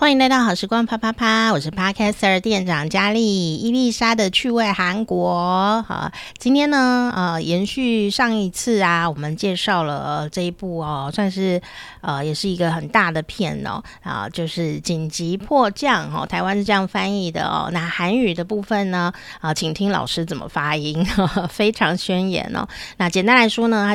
欢迎来到好时光啪啪啪，我是 Podcaster 店长佳丽，伊丽莎的趣味韩国。好，今天呢，呃，延续上一次啊，我们介绍了这一部哦，算是呃，也是一个很大的片哦，啊，就是紧急迫降哦，台湾是这样翻译的哦。那韩语的部分呢，啊，请听老师怎么发音，呵 呵非常宣言哦。那简单来说呢，它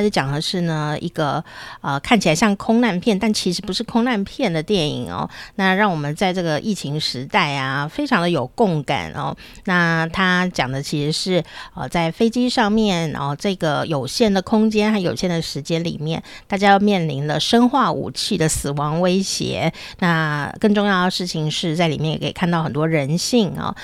是讲的是呢一个呃看起来像空难片，但其实不是空难片的电影哦。那让我我们在这个疫情时代啊，非常的有共感哦。那他讲的其实是呃，在飞机上面，然后这个有限的空间和有限的时间里面，大家要面临了生化武器的死亡威胁。那更重要的事情是在里面也可以看到很多人性哦。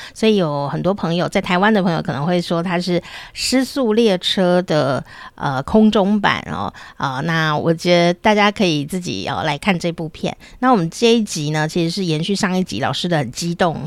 所以有很多朋友在台湾的朋友可能会说它是失速列车的呃空中版哦啊、那我觉得大家可以自己要、来看这部片。那我们这一集呢，其实是。延续上一集，老师的很激动，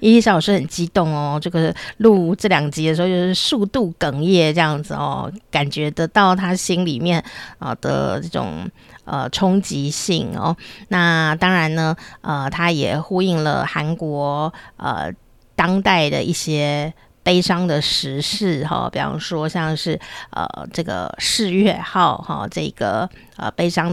伊丽莎老师很激动哦。这个录这两集的时候，就是速度哽咽这样子哦，感觉得到他心里面啊的这种呃冲击性哦。那当然呢，呃，他也呼应了韩国呃当代的一些。悲伤的时事哈，比方说像是呃这个四月号哈这个呃悲伤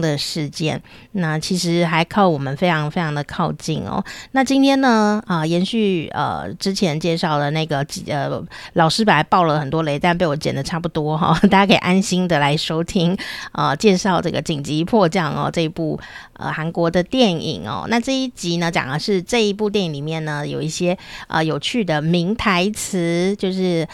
的事件，那其实还靠我们非常非常的靠近哦。那今天呢啊、延续呃之前介绍的那个呃老师本来爆了很多雷，但被我剪得差不多哈，大家可以安心的来收听啊、介绍这个紧急迫降哦这一部呃韩国的电影哦。那这一集呢讲的是这一部电影里面呢有一些呃有趣的名台词。就是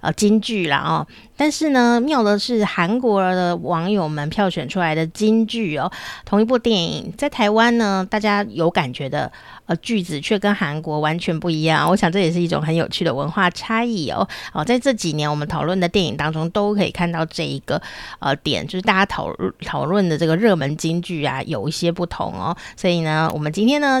呃金句啦哦，但是呢妙的是韩国的网友们票选出来的金句哦，同一部电影在台湾呢，大家有感觉的呃句子却跟韩国完全不一样。我想这也是一种很有趣的文化差异哦。哦，在这几年我们讨论的电影当中，都可以看到这一个呃点，就是大家讨论讨论的这个热门金句啊，有一些不同哦。所以呢，我们今天呢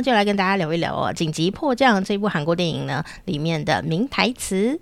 就来跟大家聊一聊哦，《紧急迫降》这部韩国电影呢里面的名台词。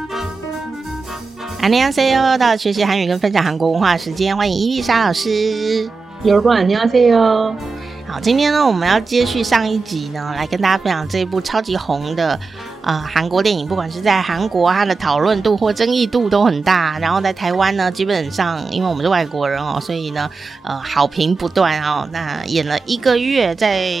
大家好，又到学习韩语跟分享韩国文化时间，欢迎伊丽莎老师。有人管你好，今天呢，我们要接续上一集呢，来跟大家分享这一部超级红的啊韩国电影，不管是在韩国它的讨论度或争议度都很大。然后在台湾呢，基本上因为我们是外国人哦，所以呢，呃，好评不断哦。那演了一个月，在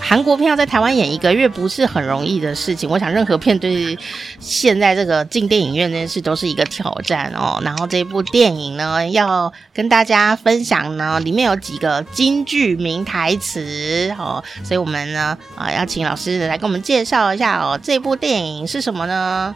韩国片要在台湾演一个月不是很容易的事情，我想任何片对现在这个进电影院这件事都是一个挑战哦。然后这部电影呢，要跟大家分享呢，里面有几个金句名台词哦，所以我们呢啊要请老师来给我们介绍一下哦，这部电影是什么呢？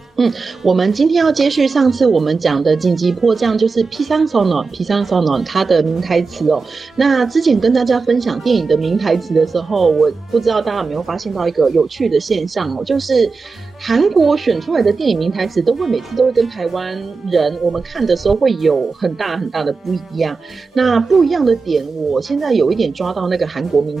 嗯，我们今天要接续上次我们讲的紧急迫降，就是 p i s a n s o n o p i s a n s o n o 它的名台词哦。那之前跟大家分享电影的名台词的时候，我不知道大家有没有发现到一个有趣的现象哦，就是韩国选出来的电影名台词都会每次都会跟台湾人我们看的时候会有很大很大的不一样。那不一样的点，我现在有一点抓到那个韩国名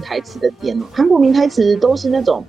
台词的点哦，韩国名台词都是那种。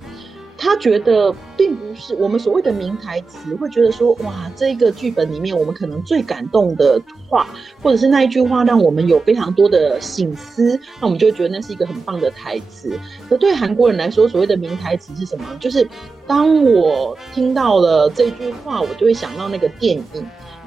他觉得并不是我们所谓的名台词，会觉得说哇，这个剧本里面我们可能最感动的话，或者是那一句话让我们有非常多的醒思，那我们就觉得那是一个很棒的台词。可对韩国人来说，所谓的名台词是什么？就是当我听到了这句话，我就会想到那个电影。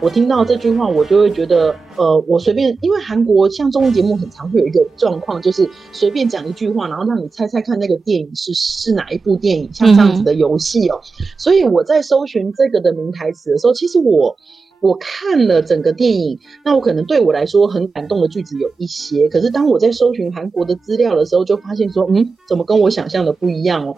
我听到这句话，我就会觉得，呃，我随便，因为韩国像综艺节目很常会有一个状况，就是随便讲一句话，然后让你猜猜看那个电影是是哪一部电影，像这样子的游戏哦。所以我在搜寻这个的名台词的时候，其实我。我看了整个电影，那我可能对我来说很感动的句子有一些，可是当我在搜寻韩国的资料的时候，就发现说，嗯，怎么跟我想象的不一样哦？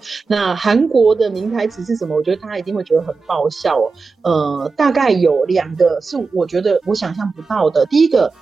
那韩国的名台词是什么？我觉得大家一定会觉得很爆笑哦。呃，大概有两个是我觉得我想象不到的。第一个，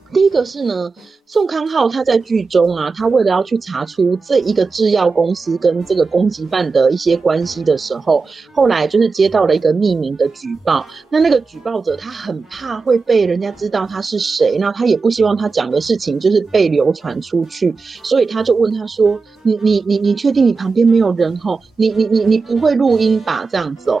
第一个是呢，宋康昊他在剧中啊，他为了要去查出这一个制药公司跟这个攻击犯的一些关系的时候，后来就是接到了一个匿名的举报。那那个举报者他很怕会被人家知道他是谁，那他也不希望他讲的事情就是被流传出去，所以他就问他说：“你你你你确定你旁边没有人吼？你你你你不会录音吧？这样子哦。”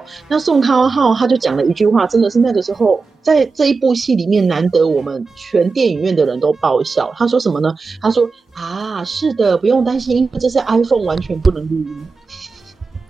那宋康昊他就讲了一句话，真的是那个时候。在这一部戏里面，难得我们全电影院的人都爆笑。他说什么呢？他说：“啊，是的，不用担心，因为这是 iPhone，完全不能录音。”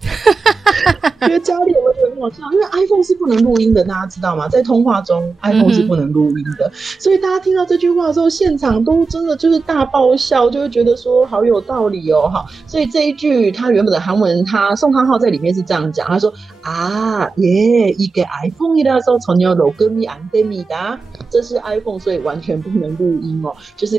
觉得家里有没有很好笑？因为 iPhone 是不能录音的，大家知道吗？在通话中，iPhone 是不能录音的。嗯、所以大家听到这句话的时候，现场都真的就是大爆笑，就会觉得说好有道理哦，哈。所以这一句他原本的韩文，他宋康昊在里面是这样讲，他说啊耶，一个 iPhone 一的时候从有老歌迷安德米达，这是 iPhone，所以完全不能录音哦，就是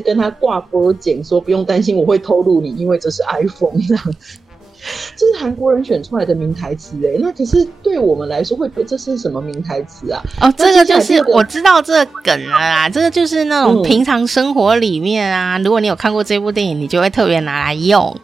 跟他挂脖讲说不用担心我会偷录你，因为这是 iPhone 这样。这是韩国人选出来的名台词哎，那可是对我们来说，会不会这是什么名台词啊？哦，这个就是我知道这个梗了啦，这个就是那种平常生活里面啊，嗯、如果你有看过这部电影，你就会特别拿来用。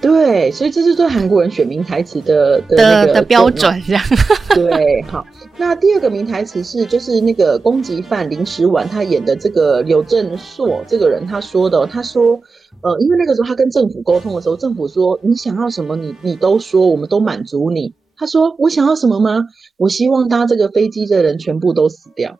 对，所以这是对韩国人选名台词的的的，的标准，这样。对，好。那第二个名台词是，就是那个攻击犯林时婉他演的这个刘正硕这个人他说的，他说，呃，因为那个时候他跟政府沟通的时候，政府说你想要什么你，你你都说，我们都满足你。他说我想要什么吗？我希望搭这个飞机的人全部都死掉。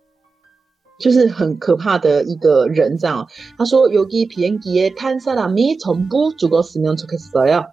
就是很可怕的一个人，这样。他说：“여기비행기에탄사람이전부죽었으면좋겠어요。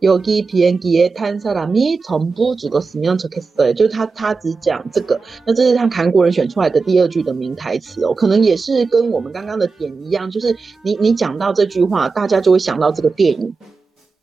여기비행기에탄사람이전部죽었으면좋겠어요。”就是他，他只讲这个。那这是他韩国人选出来的第二句的名台词哦，可能也是跟我们刚刚的点一样，就是你你讲到这句话，大家就会想到这个电影。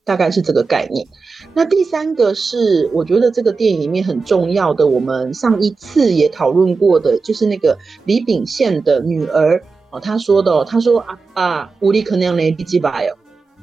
大概是这个概念。那第三个是，我觉得这个电影里面很重要的，我们上一次也讨论过的，就是那个李秉宪的女儿哦，她说的，她说阿爸，无力可能来得及吧哟。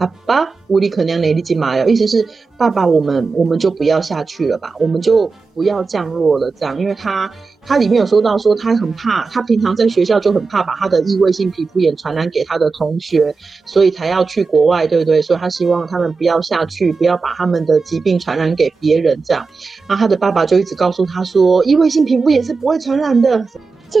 阿爸，无力可能雷利基玛哟，意思是爸爸，我们我们就不要下去了吧，我们就不要降落了，这样，因为他他里面有说到说他很怕，他平常在学校就很怕把他的异位性皮肤炎传染给他的同学，所以才要去国外，对不对？所以他希望他们不要下去，不要把他们的疾病传染给别人，这样。那他的爸爸就一直告诉他说，异位性皮肤炎是不会传染的。这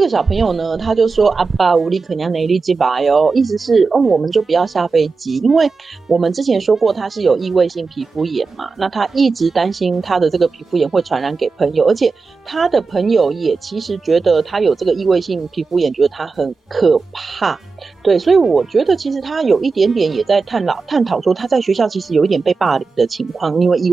个小朋友呢，他就说：“阿爸，无力可娘内力几把哟。”意思是，哦，我们就不要下飞机，因为我们之前说过他是有异位性皮肤炎嘛。那他一直担心他的这个皮肤炎会传染给朋友，而且他的朋友也其实觉得他有这个异位性皮肤炎，觉得他很可怕。对，所以我觉得其实他有一点点也在探讨探讨说他在学校其实有一点被霸凌的情况，因为异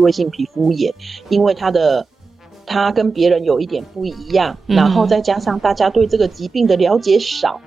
位性皮肤炎，因为他的。他跟别人有一点不一样，然后再加上大家对这个疾病的了解少，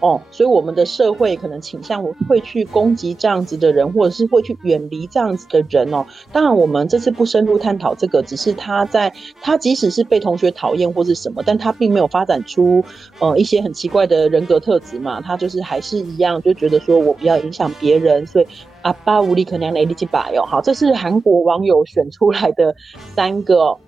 哦，所以我们的社会可能倾向会去攻击这样子的人，或者是会去远离这样子的人哦。当然，我们这次不深入探讨这个，只是他在他即使是被同学讨厌或是什么，但他并没有发展出呃一些很奇怪的人格特质嘛，他就是还是一样就觉得说我不要影响别人，所以阿爸无力可娘雷力几把哟。好，这是韩国网友选出来的三个哦。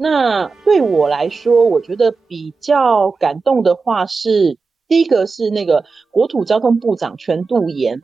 那对我来说，我觉得比较感动的话是，第一个是那个国土交通部长全度妍，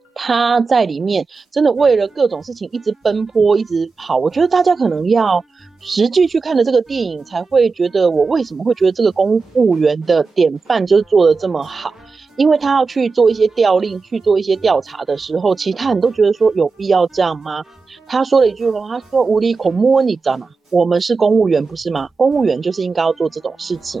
他在里面真的为了各种事情一直奔波，一直跑。我觉得大家可能要实际去看了这个电影，才会觉得我为什么会觉得这个公务员的典范就是做的这么好。因为他要去做一些调令，去做一些调查的时候，其他人都觉得说有必要这样吗？他说了一句话，他说：“无理口摸，你知道吗？我们是公务员，不是吗？公务员就是应该要做这种事情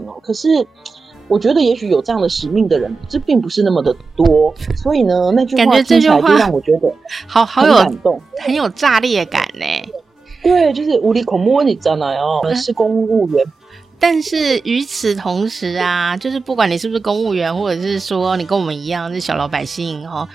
哦。可是，我觉得也许有这样的使命的人，这并不是那么的多。所以呢，那句话听起来就让我觉得好好有感动，很有炸裂感呢。对，就是无理口摸，你知道吗？哦，我们是公务员。”但是与此同时啊，就是不管你是不是公务员，或者是说你跟我们一样是小老百姓哦，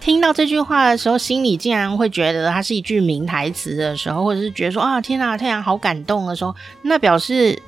听到这句话的时候，心里竟然会觉得它是一句名台词的时候，或者是觉得说啊，天啊，太阳，好感动的时候，那表示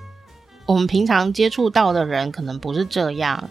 我们平常接触到的人可能不是这样。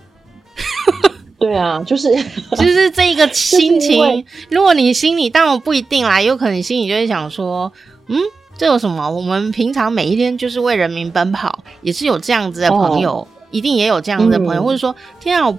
对啊，就是 就是这一个心情。如果你心里当然不一定啦，有可能心里就会想说，嗯。这有什么？我们平常每一天就是为人民奔跑，也是有这样子的朋友，哦、一定也有这样子的朋友，嗯、或者说，天啊，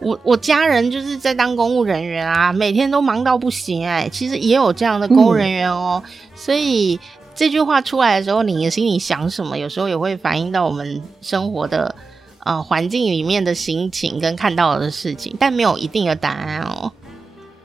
我我家人就是在当公务人员啊，每天都忙到不行哎、欸。其实也有这样的公务人员哦、喔，嗯、所以这句话出来的时候，你的心里想什么，有时候也会反映到我们生活的呃环境里面的心情跟看到的事情，但没有一定的答案哦、喔。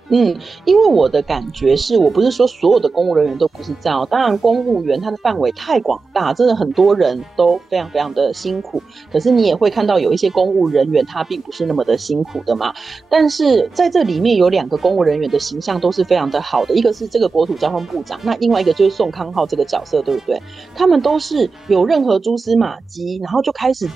嗯，因为我的感觉是，我不是说所有的公务人员都不是这样。当然，公务员他的范围太广大，真的很多人都非常非常的辛苦。可是你也会看到有一些公务人员他并不是那么的辛苦的嘛。但是在这里面有两个公务人员的形象都是非常的好的，一个是这个国土交通部长，那另外一个就是宋康昊这个角色，对不对？他们都是有任何蛛丝马迹，然后就开始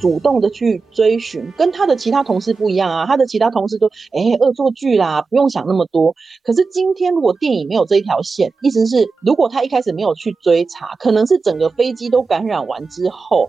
主动的去追寻，跟他的其他同事不一样啊。他的其他同事都哎恶作剧啦，不用想那么多。多，可是今天如果电影没有这一条线，意思是如果他一开始没有去追查，可能是整个飞机都感染完之后，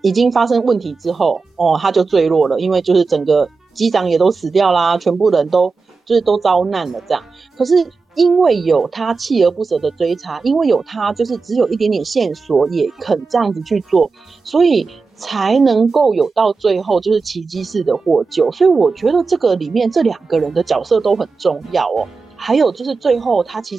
已经发生问题之后，哦，他就坠落了，因为就是整个机长也都死掉啦，全部人都就是都遭难了这样。可是因为有他锲而不舍的追查，因为有他就是只有一点点线索也肯这样子去做，所以。才能够有到最后就是奇迹式的获救，所以我觉得这个里面这两个人的角色都很重要哦。还有就是最后他其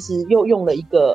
实又用了一个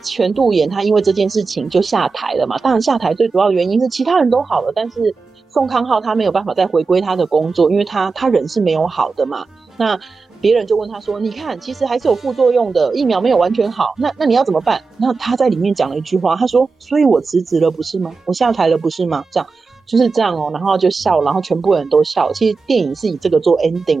全度妍，他因为这件事情就下台了嘛。当然下台最主要的原因是其他人都好了，但是宋康昊他没有办法再回归他的工作，因为他他人是没有好的嘛。那别人就问他说：“你看，其实还是有副作用的，疫苗没有完全好，那那你要怎么办？”那他在里面讲了一句话，他说：“所以我辞职了，不是吗？我下台了，不是吗？”这样。就是这样哦，然后就笑，然后全部人都笑。其实电影是以这个做 ending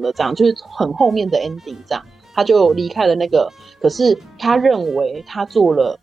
的，这样就是很后面的 ending，这样他就离开了那个。可是他认为他做了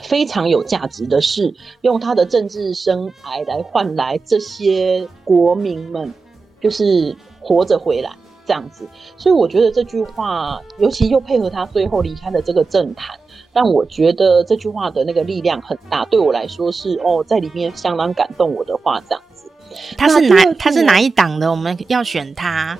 非常有价值的事，用他的政治生涯来换来这些国民们就是活着回来这样子。所以我觉得这句话，尤其又配合他最后离开的这个政坛，让我觉得这句话的那个力量很大。对我来说是哦，在里面相当感动我的话，这样子。他是哪？他是哪一党的？我们要选他？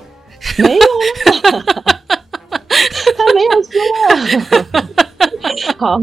没有，他没有说。好，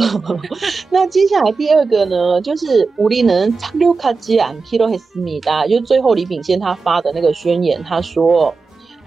那接下来第二个呢，就是无力能六卡吉安 h i r o h i s m i 就最后李炳宪他发的那个宣言，他说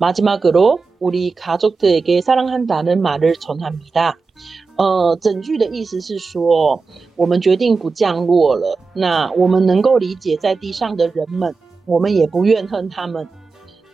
마지막으로 우리가족들에게사랑한다는말을전합니다。 呃，整句的意思是说，我们决定不降落了。那我们能够理解在地上的人们，我们也不怨恨他们。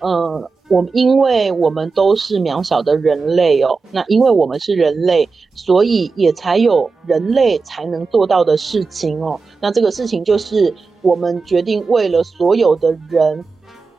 呃，我们因为我们都是渺小的人类哦。那因为我们是人类，所以也才有人类才能做到的事情哦。那这个事情就是我们决定为了所有的人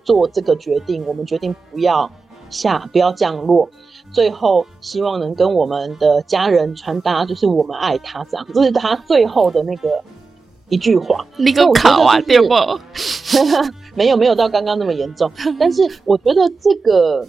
做这个决定，我们决定不要。下不要降落，最后希望能跟我们的家人传达，就是我们爱他这样，这是他最后的那个一句话。你个考啊，对不？没有没有到刚刚那么严重，但是我觉得这个。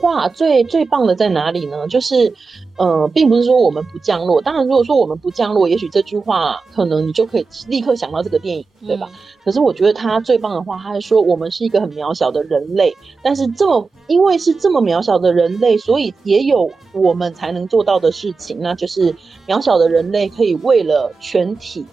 话最最棒的在哪里呢？就是，呃，并不是说我们不降落。当然，如果说我们不降落，也许这句话可能你就可以立刻想到这个电影，对吧？嗯、可是我觉得他最棒的话，他是说我们是一个很渺小的人类，但是这么因为是这么渺小的人类，所以也有我们才能做到的事情，那就是渺小的人类可以为了全体，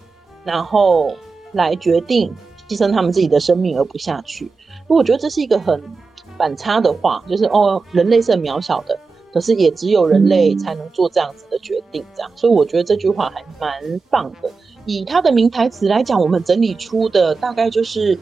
然后来决定牺牲他们自己的生命而不下去。我觉得这是一个很。反差的话，就是哦，人类是很渺小的，可是也只有人类才能做这样子的决定，这样，所以我觉得这句话还蛮棒的。以他的名台词来讲，我们整理出的大概就是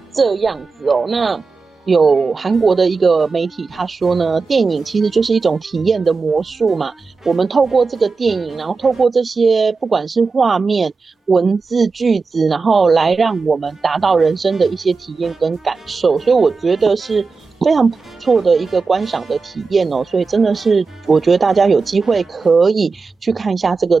这样子哦。那。有韩国的一个媒体，他说呢，电影其实就是一种体验的魔术嘛。我们透过这个电影，然后透过这些不管是画面、文字、句子，然后来让我们达到人生的一些体验跟感受。所以我觉得是非常不错的一个观赏的体验哦。所以真的是，我觉得大家有机会可以去看一下这个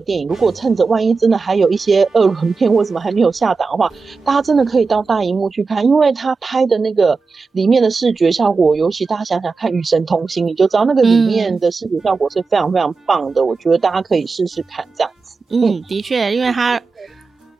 电影。如果趁着万一真的还有一些二轮片或什么还没有下档的话，大家真的可以到大荧幕去看，因为他拍的那个里面的视觉效果，尤其大家想想看《与神同行》，你就知道那个里面的视觉效果是非常非常棒的。我觉得大家可以试试看这样子。嗯，的确，因为他。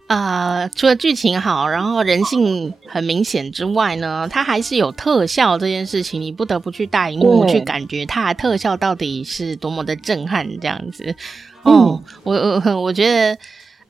啊、呃，除了剧情好，然后人性很明显之外呢，它还是有特效这件事情，你不得不去大荧幕去感觉它的特效到底是多么的震撼，这样子。哦，嗯、我我我觉得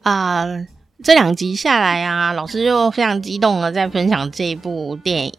啊、呃，这两集下来啊，老师就非常激动的在分享这一部电影，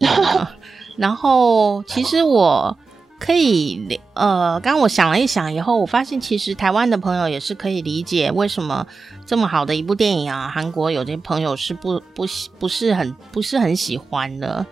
然后其实我。可以，呃，刚刚我想了一想以后，我发现其实台湾的朋友也是可以理解为什么这么好的一部电影啊，韩国有些朋友是不不不是很不是很喜欢的，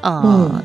呃、嗯，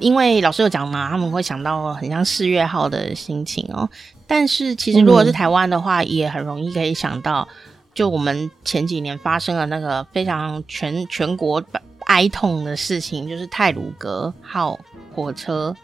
因为老师有讲嘛，他们会想到很像四月号的心情哦。但是其实如果是台湾的话，嗯、也很容易可以想到，就我们前几年发生了那个非常全全国哀痛的事情，就是泰鲁格号火车。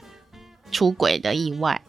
出轨的意外，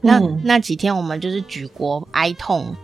那、嗯、那几天我们就是举国哀痛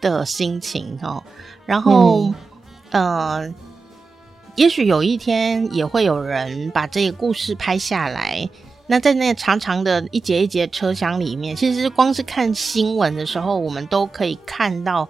的心情哦。然后，嗯、呃，也许有一天也会有人把这个故事拍下来。那在那长长的一节一节车厢里面，其实光是看新闻的时候，我们都可以看到。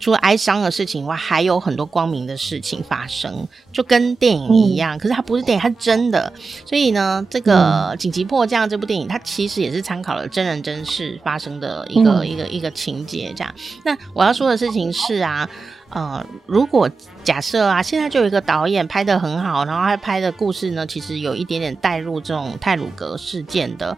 除了哀伤的事情以外，还有很多光明的事情发生，就跟电影一样。嗯、可是它不是电影，它是真的。所以呢，这个《紧急迫降》这部电影，它其实也是参考了真人真事发生的一个、嗯、一个一个情节。这样，那我要说的事情是啊，呃，如果假设啊，现在就有一个导演拍的很好，然后他拍的故事呢，其实有一点点带入这种泰鲁格事件的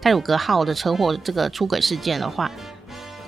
泰鲁格号的车祸这个出轨事件的话，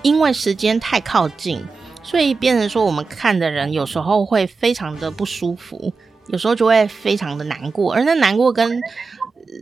因为时间太靠近。所以变成说，我们看的人有时候会非常的不舒服，有时候就会非常的难过，而那难过跟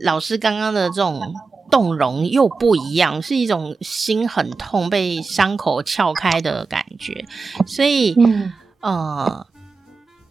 老师刚刚的这种动容又不一样，是一种心很痛、被伤口撬开的感觉。所以，嗯、呃，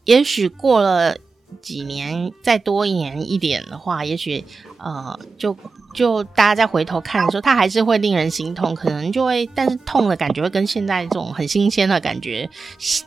也许过了几年，再多一年一点的话，也许呃，就。就大家再回头看的时候，它还是会令人心痛，可能就会，但是痛的感觉会跟现在这种很新鲜的感觉，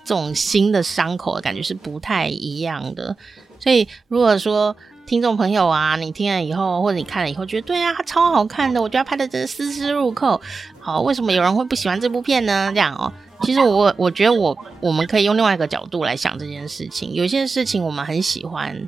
这种新的伤口的感觉是不太一样的。所以，如果说听众朋友啊，你听了以后，或者你看了以后，觉得对啊，它超好看的，我觉得拍的真的丝丝入扣。好，为什么有人会不喜欢这部片呢？这样哦，其实我我觉得我我们可以用另外一个角度来想这件事情。有些事情我们很喜欢，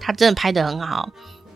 他真的拍的很好。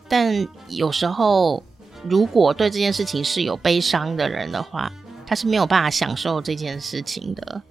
但有时候，如果对这件事情是有悲伤的人的话，他是没有办法享受这件事情的。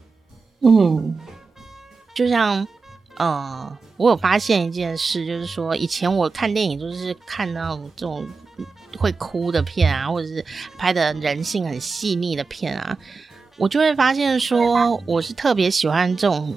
嗯，就像，呃，我有发现一件事，就是说，以前我看电影就是看那种这种会哭的片啊，或者是拍的人性很细腻的片啊，我就会发现说，我是特别喜欢这种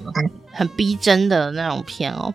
很逼真的那种片哦。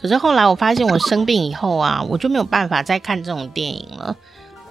可是后来我发现，我生病以后啊，我就没有办法再看这种电影了。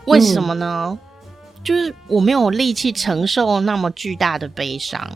为什么呢？嗯、就是我没有力气承受那么巨大的悲伤。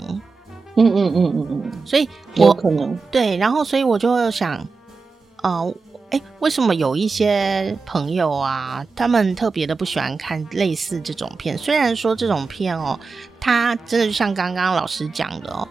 嗯嗯嗯嗯嗯。所以我，可能对，然后所以我就想，呃，哎，为什么有一些朋友啊，他们特别的不喜欢看类似这种片？虽然说这种片哦，它真的就像刚刚老师讲的哦。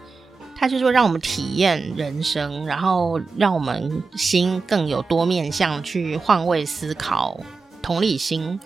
他就是说，让我们体验人生，然后让我们心更有多面向，去换位思考、同理心。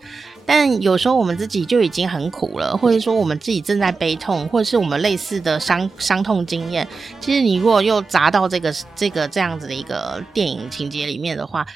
但有时候我们自己就已经很苦了，或者说我们自己正在悲痛，或者是我们类似的伤伤痛经验。其实你如果又砸到这个这个这样子的一个电影情节里面的话，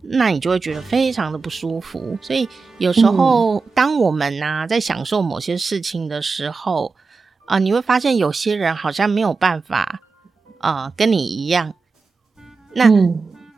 那你就会觉得非常的不舒服。所以有时候，当我们呢、啊、在享受某些事情的时候，啊、呃，你会发现有些人好像没有办法啊、呃，跟你一样。那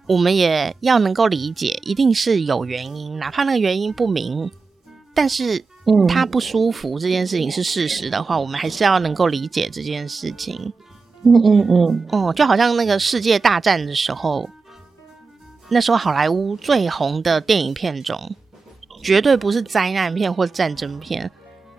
我们也要能够理解，一定是有原因，哪怕那个原因不明，但是他不舒服这件事情是事实的话，我们还是要能够理解这件事情。嗯嗯嗯，哦，就好像那个世界大战的时候，那时候好莱坞最红的电影片中，绝对不是灾难片或战争片。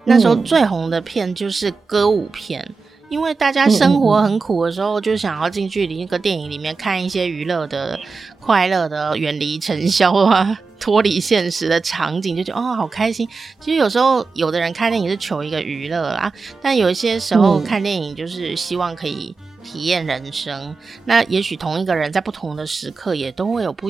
那时候最红的片就是歌舞片。嗯因为大家生活很苦的时候，就想要近距离一个电影里面看一些娱乐的、快乐的、远离尘嚣啊、脱离现实的场景，就觉得哦，好开心。其实有时候有的人看电影是求一个娱乐啦，但有一些时候看电影就是希望可以体验人生。嗯、那也许同一个人在不同的时刻也都会有不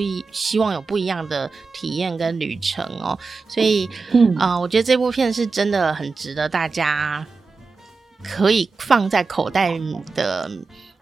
一，希望有不一样的体验跟旅程哦。所以，啊、嗯。呃，我觉得这部片是真的很值得大家。可以放在口袋的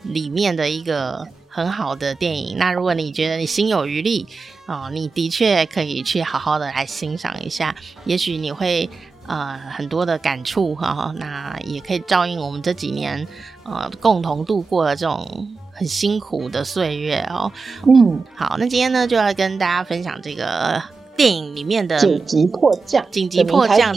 里面的一个很好的电影。那如果你觉得你心有余力哦，你的确可以去好好的来欣赏一下，也许你会呃很多的感触哈、哦。那也可以照应我们这几年呃共同度过的这种很辛苦的岁月哦。嗯，好，那今天呢就要跟大家分享这个。电影里面的紧急迫降，紧急迫降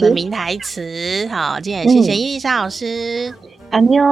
的名台词。好，今天谢谢伊丽莎老师，安妞。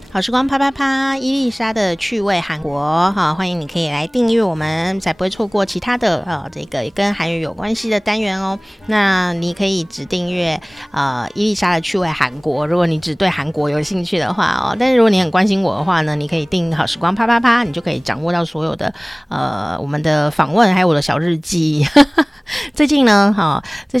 好时光啪啪啪，伊丽莎的趣味韩国哈，欢迎你可以来订阅我们，才不会错过其他的呃这个跟韩语有关系的单元哦。那你可以只订阅呃伊丽莎的趣味韩国，如果你只对韩国有兴趣的话哦。但是如果你很关心我的话呢，你可以订好时光啪啪啪，你就可以掌握到所有的呃我们的访问，还有我的小日记。最近呢，哈，最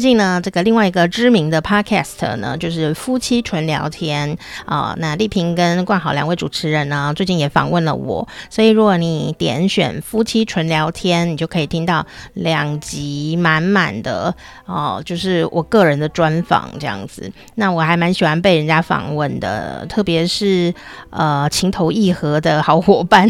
近呢，这个另外一个知名的 podcast 呢，就是夫妻纯聊天啊。那丽萍跟冠好两位主持人呢，最近也访问了我，所以如果你点选夫妻纯聊天，你就可以听到两集满满的哦，就是我个人的专访这样子。那我还蛮喜欢被人家访问的，特别是呃情投意合的好伙伴。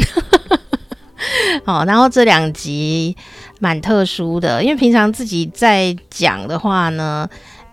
好，然后这两集蛮特殊的，因为平常自己在讲的话呢，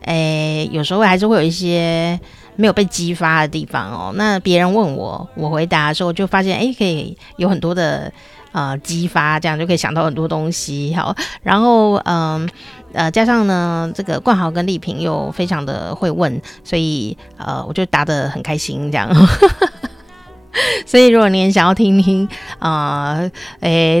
诶，有时候还是会有一些没有被激发的地方哦。那别人问我，我回答的时候，就发现诶，可以有很多的呃激发，这样就可以想到很多东西。好，然后嗯呃，加上呢，这个冠豪跟丽萍又非常的会问，所以呃，我就答得很开心这样。所以，如果你想要听听啊，诶、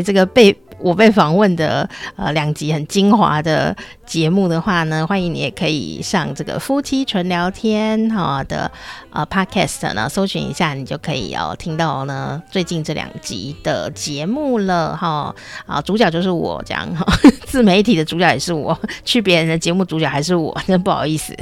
这个被我被访问的呃两集很精华的节目的话呢，欢迎你也可以上这个夫妻纯聊天哈的呃 podcast 呢，搜寻一下，你就可以哦听到呢最近这两集的节目了哈啊，主角就是我这样哈，自媒体的主角也是我，去别人的节目主角还是我，真不好意思。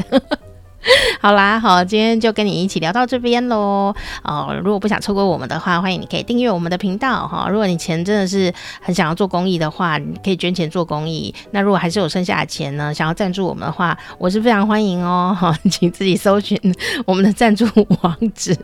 好啦，好，今天就跟你一起聊到这边喽。哦，如果不想错过我们的话，欢迎你可以订阅我们的频道哈。如果你钱真的是很想要做公益的话，你可以捐钱做公益。那如果还是有剩下的钱呢，想要赞助我们的话，我是非常欢迎哦。好，请自己搜寻 我们的赞助网址。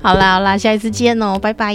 好啦，好啦，下一次见哦，拜拜。